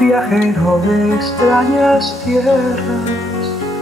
viajero de extrañas tierras,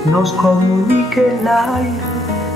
nos comunique el aire,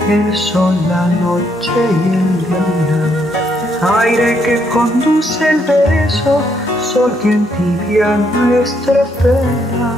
el sol, la noche y el día. Aire que conduce el beso, sol que entibia nuestra pena,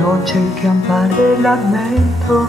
noche que ampara el lamento,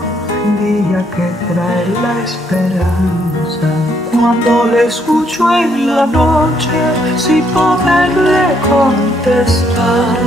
día que trae la esperanza. Cuando le escucho en la noche, sin poderle contestar,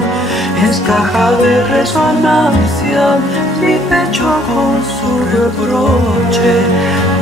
es caja de resonancia, mi pecho con su reproche,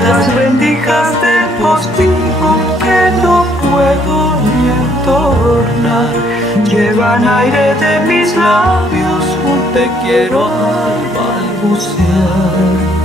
las rendijas del postigo que no puedo ni entornar, llevan aire de mis labios, un te quiero al balbucear.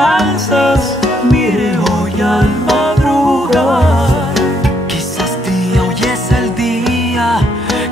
Esperanzas, mire hoy al madrugar. Quizás día hoy es el día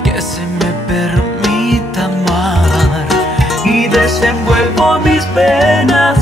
que se me permita amar. y desenvuelvo mis penas,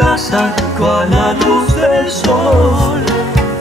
las saco a la luz del sol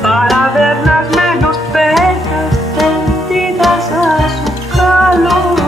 para verlas menos bellas, tendidas a su calor.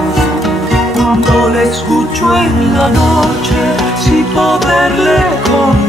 Cuando le escucho en la noche, sin poderle es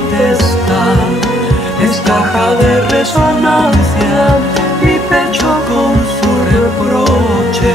caja de resonancia, mi pecho con su reproche,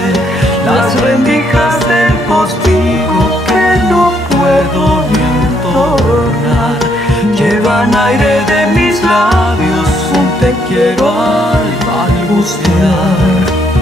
las rendijas del postigo que no puedo ni entornar, llevan aire de mis labios, un te quiero al balbucear.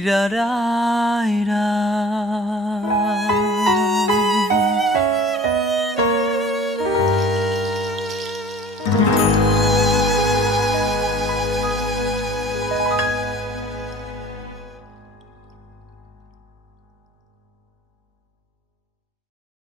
da da da